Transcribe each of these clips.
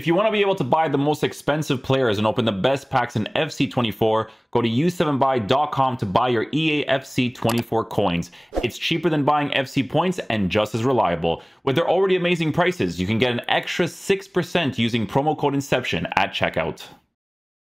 If you want to be able to buy the most expensive players and open the best packs in FC24, go to u7buy.com to buy your EA FC24 coins. It's cheaper than buying FC points and just as reliable. With their already amazing prices, you can get an extra 6% using promo code INCEPTION at checkout.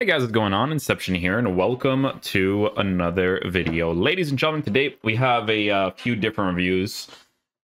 Hey guys, what's going on? Inception here, and welcome to another video. Ladies and gentlemen, today we have a uh, few different reviews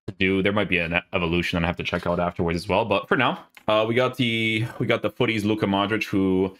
to do. There might be an evolution that I have to check out afterwards as well, but for now, uh, we got the we got the Futties Luka Modric who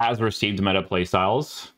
has received meta playstyles.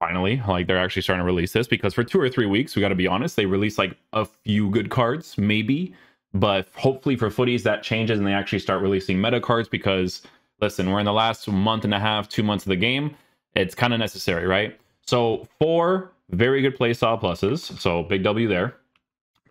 Finally, like they're actually starting to release this because for two or three weeks, we got to be honest, they release like a few good cards, maybe, but hopefully for Futties that changes and they actually start releasing meta cards because listen, we're in the last month and a half, two months of the game. It's kind of necessary, right? So four very good playstyle pluses. So big W there.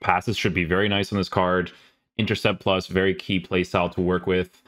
Passes should be very nice on this card. Intercept plus, very key playstyle to work with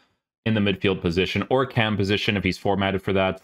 in the midfield position or cam position if he's formatted for that.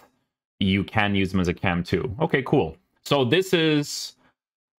You can use him as a cam too. Okay, cool. So this is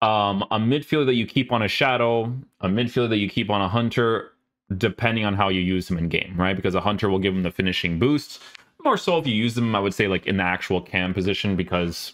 um, a midfielder that you keep on a shadow, a midfielder that you keep on a hunter, depending on how you use him in game, right? Because a hunter will give him the finishing boost. More so if you use them, I would say like in the actual cam position because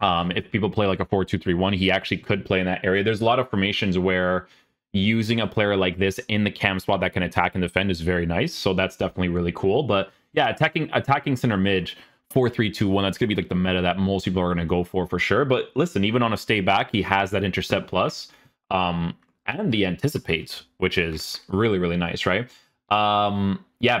um, if people play like a 4-2-3-1, he actually could play in that area. There's a lot of formations where using a player like this in the cam spot that can attack and defend is very nice. So that's definitely really cool. But yeah, attacking attacking center mid four three two one. That's gonna be like the meta that most people are gonna go for for sure. But listen, even on a stay back, he has that intercept plus, um, and the anticipate, which is really really nice, right? Um, yeah,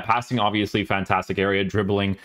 passing obviously fantastic area, dribbling.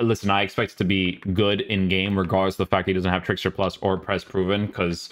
Listen, I expect it to be good in game, regardless of the fact he doesn't have trickster plus or press proven, because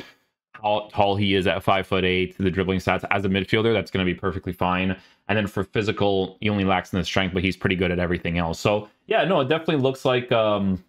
how tall he is at five foot eight, the dribbling stats as a midfielder, that's going to be perfectly fine. And then for physical, he only lacks in the strength, but he's pretty good at everything else. So yeah, no, it definitely looks like um,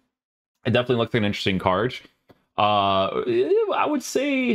it definitely looks like an interesting card. Uh, I would say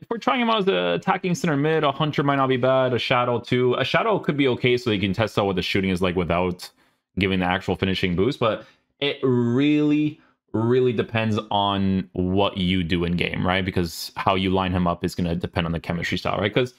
if we're trying him out as an attacking center mid, a hunter might not be bad. A shadow too. A shadow could be okay, so you can test out what the shooting is like without giving the actual finishing boost. But it really really depends on what you do in game, right? Because how you line him up is going to depend on the chemistry style, right? Because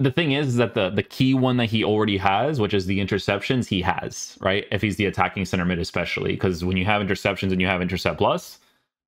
the thing is, is that the the key one that he already has, which is the interceptions, he has, right? If he's the attacking center mid, especially, because when you have interceptions and you have intercept plus,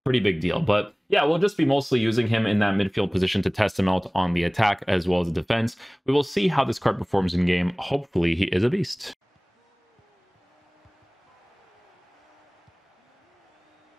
pretty big deal. But yeah, we'll just be mostly using him in that midfield position to test him out on the attack as well as the defense. We will see how this card performs in game. Hopefully, he is a beast.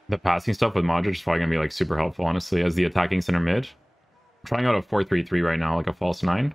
The passing stuff with Modric is probably going to be like super helpful, honestly, as the attacking center mid. I'm trying out a 4-3-3 right now, like a false 9.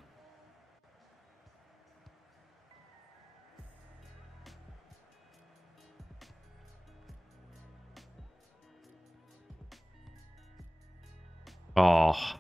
Oh.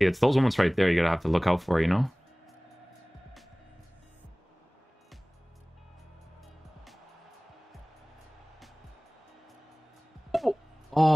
It's those moments right there you gotta have to look out for, you know?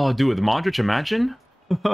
Oh, dude, with Modric, imagine?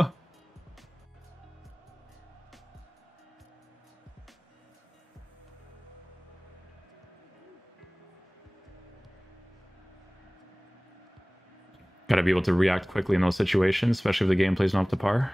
Gotta be able to react quickly in those situations, especially if the gameplay's not up to par.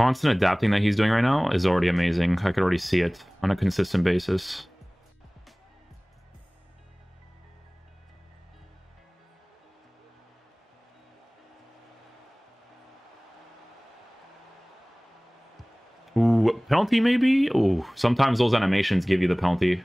Constant adapting that he's doing right now is already amazing. I could already see it on a consistent basis. Ooh, penalty maybe? Ooh, sometimes those animations give you the penalty.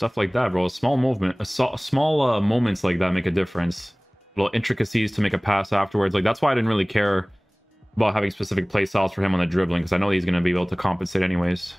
Stuff like that, bro. Small movement, so, small uh, moments like that make a difference. Little intricacies to make a pass afterwards. Like that's why I didn't really care about having specific play styles for him on the dribbling because I know he's going to be able to compensate anyways.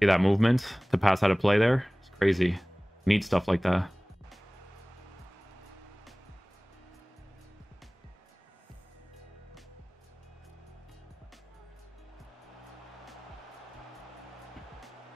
See that movement to pass out of play there? It's crazy. Need stuff like that.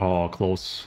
Oh, close.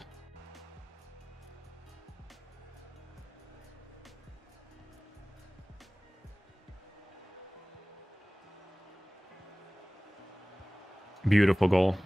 Beautiful goal.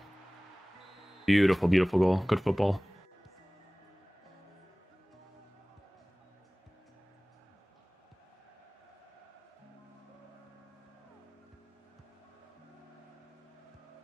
Beautiful, beautiful goal. Good football.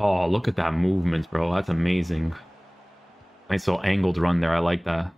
Oh, look at that movement, bro. That's amazing. Nice little angled run there. I like that.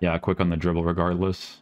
Yeah, quick on the dribble regardless.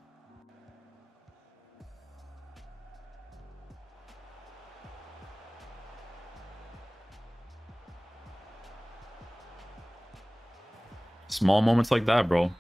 Small moments like that, bro.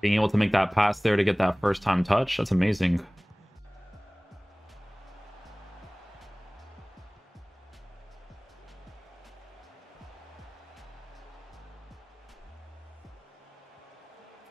Being able to make that pass there to get that first time touch, that's amazing.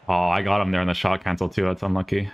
Oh, I got him there in the shot cancel too. That's unlucky.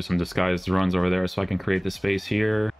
Do some disguised runs over there so I can create the space here.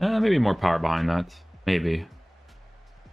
Uh, maybe more power behind that. Maybe.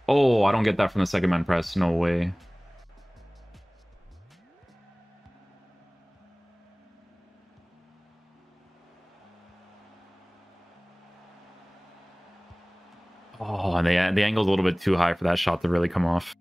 Oh, I don't get that from the second man press. No way. The, angle's a little bit too high for that shot to really come off.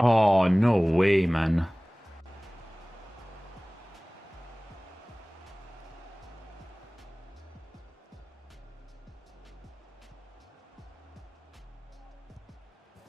Oh, no way, man.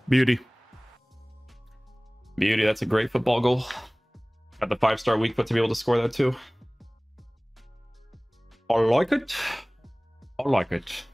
Beauty. Beauty, that's a great football goal. Got the five-star weak foot to be able to score that too. I like it. I like it.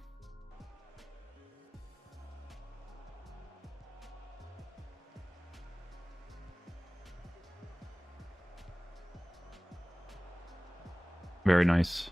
Very nice.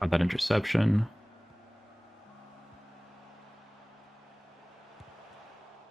Got that interception.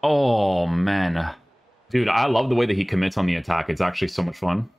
Oh, man. Dude, I love the way that he commits on the attack. It's actually so much fun.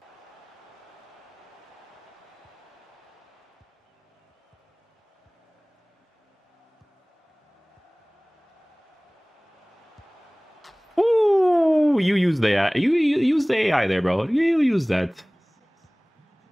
Ooh, you use the AI. You, you use the AI there, bro. You use that.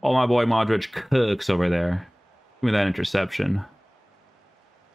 Oh, my boy Modric cooks over there. Give me that interception.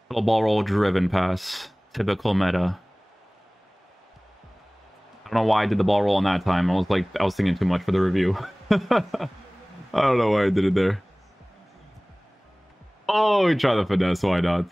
Little ball roll driven pass. Typical meta. I don't know why I did the ball roll on that time. I was like, I was thinking too much for the review. I don't know why I did it there. Oh, we try the finesse. Why not?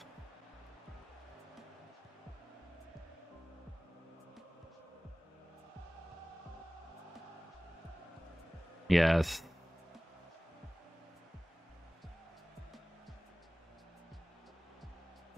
Yes.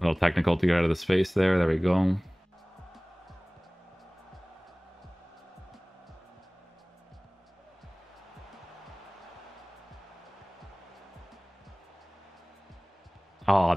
A little technical to get out of the space there. There we go.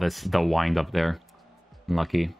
This the wind up there. Unlucky.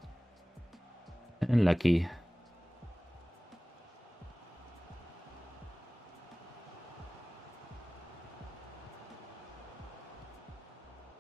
Unlucky.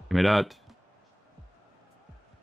Give me that.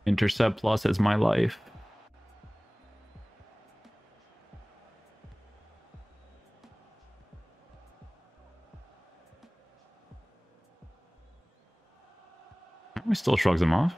Intercept plus is my life. He still shrugs him off.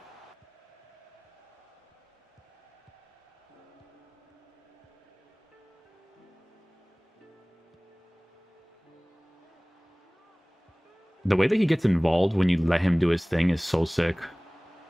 The way that he gets involved when you let him do his thing is so sick.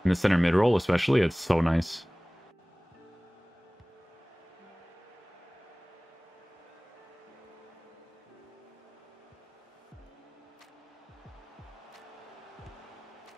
In the center mid role especially, it's so nice.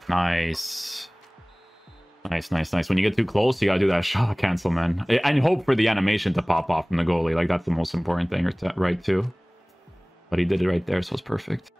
Nice. Nice, nice, nice. When you get too close, you gotta do that shot cancel, man. And hope for the animation to pop off from the goalie. Like, that's the most important thing, right, too. But he did it right there, so it's perfect.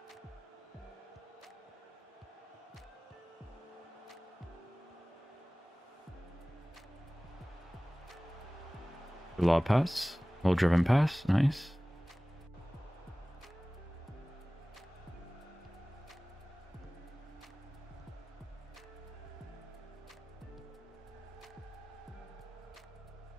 Law pass. Well driven pass. Nice.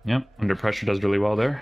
Yep, under pressure does really well there.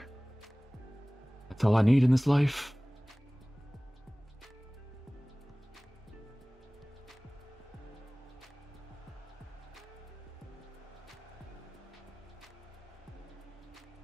That's all I need in this life.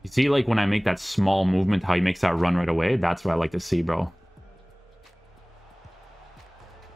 You see, like, when I make that small movement, how he makes that run right away? That's what I like to see, bro.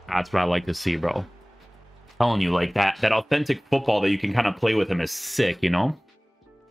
That's what I like to see, bro. I'm telling you, like, that, that authentic football that you can kind of play with him is sick, you know?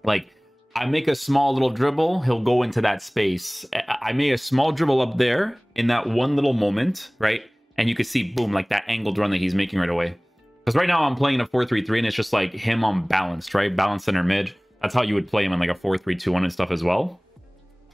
Like, I make a small little dribble, he'll go into that space. I made a small dribble up there in that one little moment, right? And you can see, boom, like that angled run that he's making right away. Because right now I'm playing a 4-3-3 and it's just like him on balanced, right? Balanced center mid. That's how you would play him in like a 4-3-2-1 and stuff as well.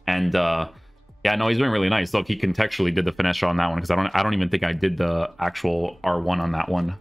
And uh yeah, no, he's doing really nice. Look, he contextually did the finesse on that one because I don't I don't even think I did the actual R1 on that one.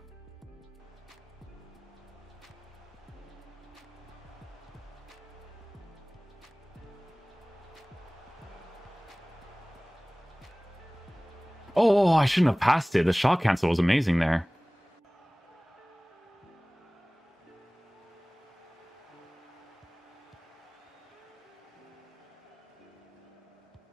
Oh, I shouldn't have passed it. The shot cancel was amazing there.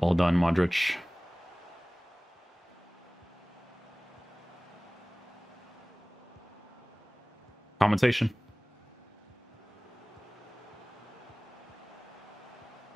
Well done, Modric. Compensation.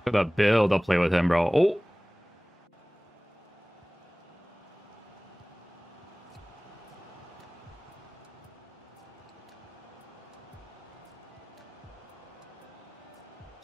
Look at that build. I'll play with him, bro. Oh,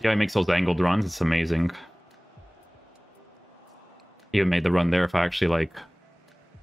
Yeah, he makes those angled runs. It's amazing. He even made the run there if I actually, like,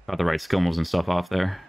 got the right skill moves and stuff off there.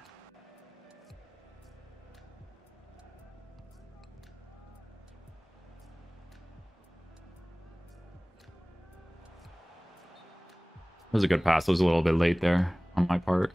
It was a good pass. It was a little bit late there on my part.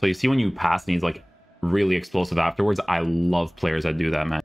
So you see when you pass and he's like really explosive afterwards. I love players that do that, man.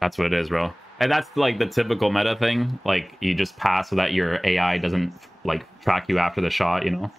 That's what it is, bro. And that's like the typical meta thing. Like you just pass so that your AI doesn't like track you after the shot, you know?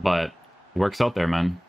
But works out there, man.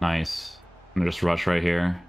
Nice. I'm gonna just rush right here.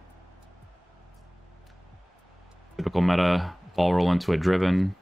Typical meta, ball roll into a driven.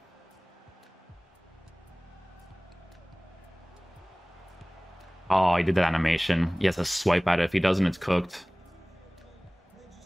Oh, he did that animation. He has to swipe at it. If he doesn't, it's cooked.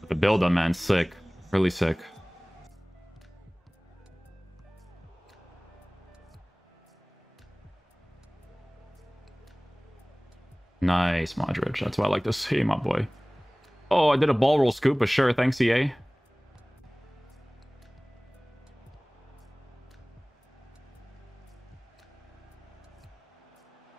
But the build up, man, sick. Really sick. Nice, Modric. That's what I like to see, my boy. Oh, I did a ball roll scoop, but sure. Thanks, EA.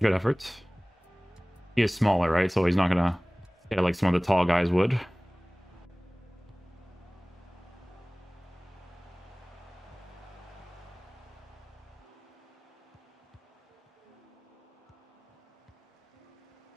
Good effort. He is smaller, right? So he's not gonna get like some of the tall guys would.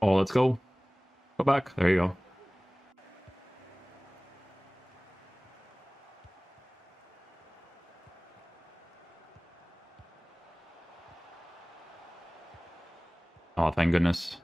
Oh, let's go. Go back. There you go. Oh, thank goodness.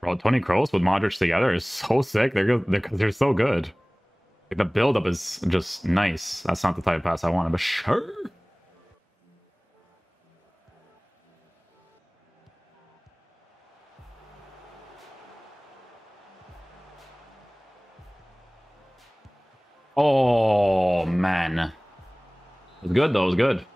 Bro, Toni Kroos with Modric together is so sick. They're they're, they're so good. Like, the build-up is just nice. That's not the type of pass I wanted, but sure. Oh, man. It was good though. It was good.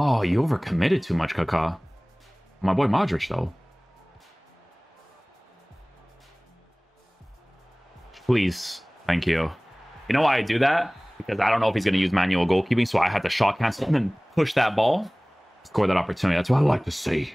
Oh, you overcommitted too much, Kaká. My boy Modric, though. Please. Thank you. You know why I do that? Because I don't know if he's going to use manual goalkeeping, so I had to shot cancel and then push that ball. Score that opportunity. That's what I like to see.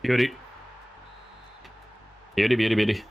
Beauty. Beauty, beauty, beauty.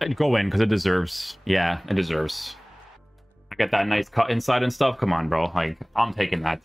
I'd go in because it deserves. Yeah, it deserves. I get that nice cut inside and stuff. Come on, bro. Like, I'm taking that.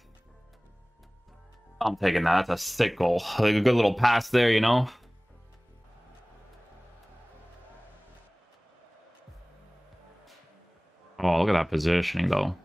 I'm taking that. That's a sick goal. Like a good little pass there, you know? Oh, look at that positioning, though.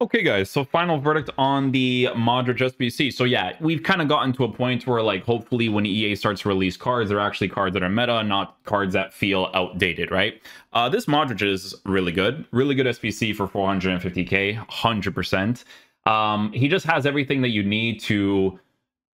Okay, guys, so final verdict on the Modric SBC. So yeah, we've kind of gotten to a point where like hopefully when EA starts to release cards, they're actually cards that are meta, not cards that feel outdated, right? Uh, this Modric is really good. Really good SBC for 450k, 100%. Um, he just has everything that you need to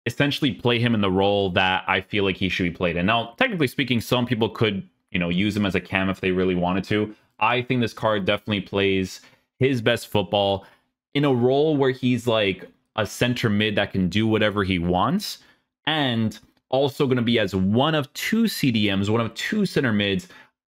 essentially play him in the role that I feel like he should be played in. Now, technically speaking, some people could, you know, use him as a cam if they really wanted to. I think this card definitely plays his best football in a role where he's like a center mid that can do whatever he wants and also going to be as one of two CDMs, one of two center mids,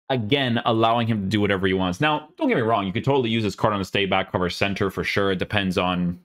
again, allowing him to do whatever he wants. Now, don't get me wrong, you could totally use this card on the stay back cover center for sure. It depends on,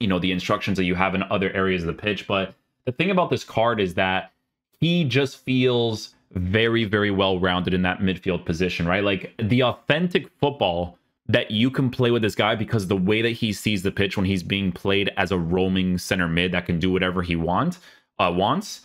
you know, the instructions that you have in other areas of the pitch. But the thing about this card is that he just feels very, very well rounded in that midfield position, right? Like the authentic football that you can play with this guy because the way that he sees the pitch when he's being played as a roaming center mid that can do whatever he want, uh, wants,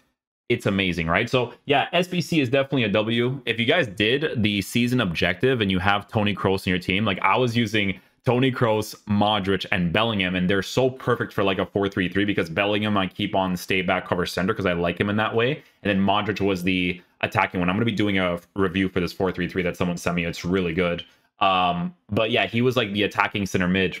it's amazing, right? So yeah, SBC is definitely a W. If you guys did the season objective and you have Toni Kroos in your team, like I was using Toni Kroos, Modric, and Bellingham, and they're so perfect for like a 4-3-3 because Bellingham I keep on stay back cover center because I like him in that way. And then Modric was the attacking one. I'm going to be doing a review for this 4-3-3 that someone sent me. It's really good. Um, but yeah, he was like the attacking center mid,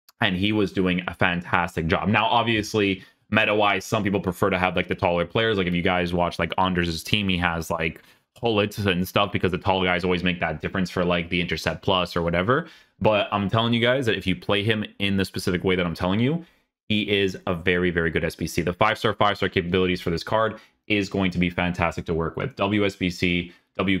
and he was doing a fantastic job. Now, obviously, meta wise, some people prefer to have like the taller players. Like if you guys watch like Anders' team, he has like Hullets and stuff because the tall guys always make that difference for like the intercept plus or whatever. But I'm telling you guys that if you play him in the specific way that I'm telling you, he is a very, very good SBC. The five star, five star capabilities for this card is going to be fantastic to work with. WSBC, W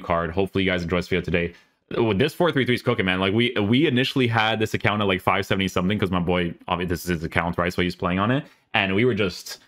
card. Hopefully, you guys enjoy this video today with this 433 is cooking, man. Like we we initially had this account at like 570 something because my boy, obviously this is his account, right? So he's playing on it, and we were just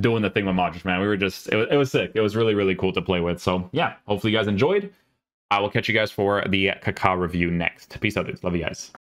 doing the thing with Modric, man. We were just it was, it was sick. It was really really cool to play with. So yeah, hopefully you guys enjoyed. I will catch you guys for the Kaká review next. Peace out, dudes. Love you guys.